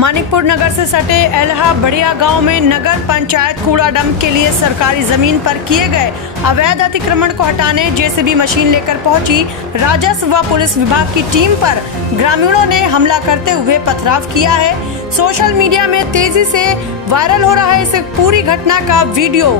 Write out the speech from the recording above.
मानिकपुर नगर से सटे एलहा बढ़िया गाँव में नगर पंचायत कूड़ा डंप के लिए सरकारी ज़मीन पर किए गए अवैध अतिक्रमण को हटाने जेसीबी मशीन लेकर पहुँची राजस्व व पुलिस विभाग की टीम पर ग्रामीणों ने हमला करते हुए पथराव किया है। सोशल मीडिया में तेज़ी से वायरल हो रहा है इस पूरी घटना का वीडियो।